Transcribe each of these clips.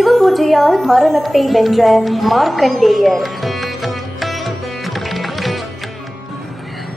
சிவபூஜையால் மரணத்தை வென்ற மார்க்கண்டேயர்.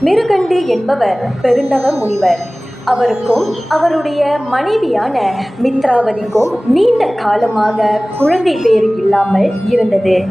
மிருகண்டி என்பவர் பெருந்தவ முனிவர். அவருக்கும் அவருடைய மனைவியான மித்ராவதிக்கும் நீண்ட காலமாக குழந்தை பேறு இல்லாமல் இருந்தது.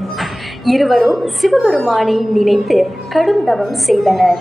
இருவரும் சிவபெருமானை நினைத்து கடும் தவம் செய்தனர்.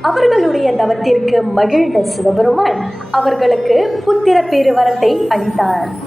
அவர்களுடைய தவத்திற்கு மகிழ்ந்த சிவபெருமான் அவர்களுக்கு புத்திர பேருவரத்தை அளித்தார்.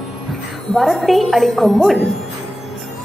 வரத்தை அளிக்கும் முன்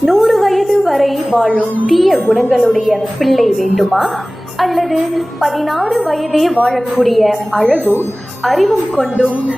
நூறு வயது வரை வாழும் தீய குணங்களுடைய பிள்ளை வேண்டுமா? அல்லது பதினாறு வயதே வாழக்கூடிய அழகும் அறிவும் கொண்டும்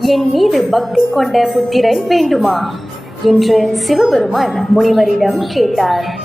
என் மீது பக்தி கொண்ட புத்திரன் வேண்டுமா? என்று சிவபெருமான் முனிவரிடம் கேட்டார்.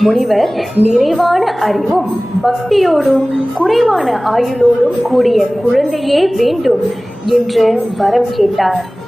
முனிவர் நிறைவான அறிவும் பக்தியோடும் குறைவான ஆயுளோடும் கூடிய குழந்தையே வேண்டும் என்று வரம் கேட்டார்.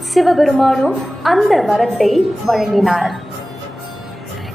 சிவபெருமானும் அந்த வரத்தை வழங்கினார்.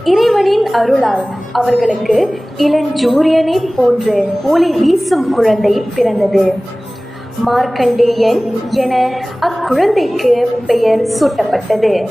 இறைவனின் அருளால் அவர்களுக்கு இளஞ்சூரியனை போன்று ஒளி வீசும் குழந்தை பிறந்தது. மார்க்கண்டேயன் என அக்குழந்தைக்கு பெயர் சூட்டப்பட்டது.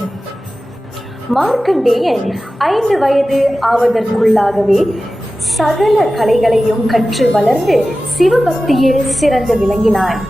மார்க்கண்டேயன் ஐந்து வயது ஆவதற்குள்ளாகவே சகல கலைகளையும் கற்று வளர்ந்து சிவபக்தியில் சிறந்து விளங்கினான்.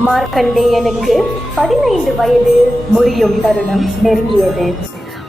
மார்க்கண்டேயனுக்கு பதினைந்து வயது முடியும் தருணம் நெருங்கியது.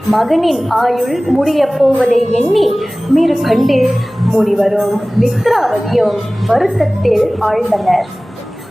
மகனின் ஆயுள் முடிய போவதை எண்ணி மீறு கண்டு முனிவரும் மித்ராவதியும் வருத்தத்தில் ஆழ்ந்தனர்.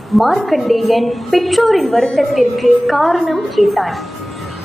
மார்க்கண்டேயன் பெற்றோரின் வருத்தத்திற்கு காரணம் கேட்டான்.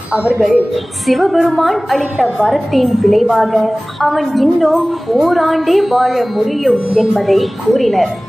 அவர்கள் சிவபெருமான் அளித்த வரத்தின் விளைவாக அவன் இன்னும் ஓராண்டே வாழ முடியும் என்பதை கூறினர்.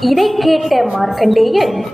இதை கேட்ட மார்க்கண்டேயன்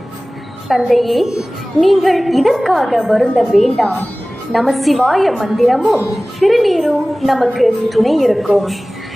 தந்தையே நீங்கள் இதற்காக வருந்த வேண்டாம். நமசிவாய மந்திரமும் திருநீரும் நமக்கு துணை இருக்கும்.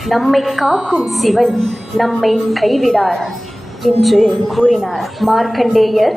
நம்மை காக்கும் சிவன் நம்மை கைவிடார் என்று கூறினார். மார்க்கண்டேயர்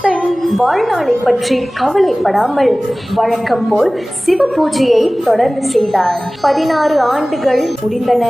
தன் வாழ்நாளை பற்றி கவலைப்படாமல் வழக்கம் போல் சிவ பூஜையை தொடர்ந்து செய்தார். பதினாறு ஆண்டுகள் முடிந்தன.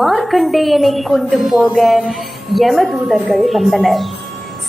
மார்க்கண்டேயனை கொண்டு போக யமதூதர்கள் வந்தனர்.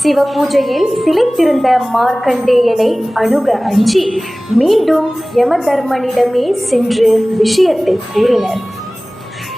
சிவ பூஜையில் சிலைத்திருந்த மார்க்கண்டேயனை அணுக அஞ்சி மீண்டும் யமதர்மனிடமே சென்று விஷயத்தை கூறினர்.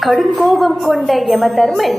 கடுங்கோபம் கொண்ட யமதர்மன்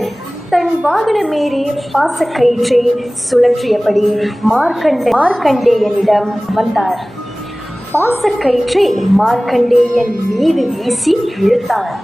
தன் வாகனமேறி பாசக்கயிற்றை சுழற்றியபடி மார்க்கண்ட மார்க்கண்டேயனிடம் வந்தார். பாசக்கயிற்றை மார்க்கண்டேயன் மீது வீசி இழுத்தார்.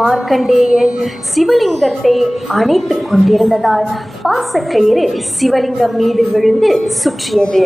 மார்க்கண்டேயன் சிவலிங்கத்தை அணைத்து கொண்டிருந்ததால் பாசக்கயிறு சிவலிங்கம் மீது விழுந்து சுற்றியது.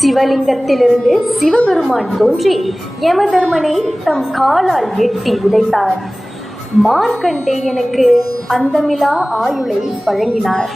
சிவலிங்கத்திலிருந்து சிவபெருமான் தோன்றி யமதர்மனை தம் காலால் எட்டி உதைத்தார். மார்க்கண்டேயனுக்கு அந்தமிலா ஆயுளை வழங்கினார்.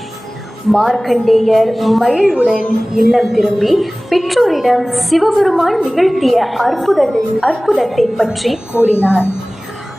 மார்க்கண்டேயர் மயிழ்வுடன் இல்லம் திரும்பி பெற்றோரிடம் சிவபெருமான் நிகழ்த்திய அற்புதத்தை அற்புதத்தை பற்றி கூறினார்.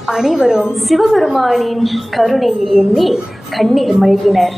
அனைவரும் சிவபெருமானின் கருணையை எண்ணி கண்ணீர் மல்கினர்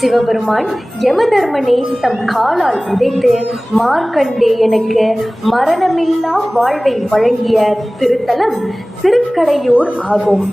சிவபெருமான் யமதர்மனை தம் காலால் உதைத்து மார்க்கண்டேயனுக்கு மரணமில்லா வாழ்வை வழங்கிய திருத்தலம் திருக்கடையூர் ஆகும்.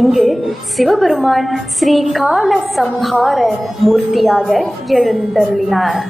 இங்கு சிவபெருமான் ஸ்ரீ கால சம்ஹார மூர்த்தியாக எழுந்தருளினார்.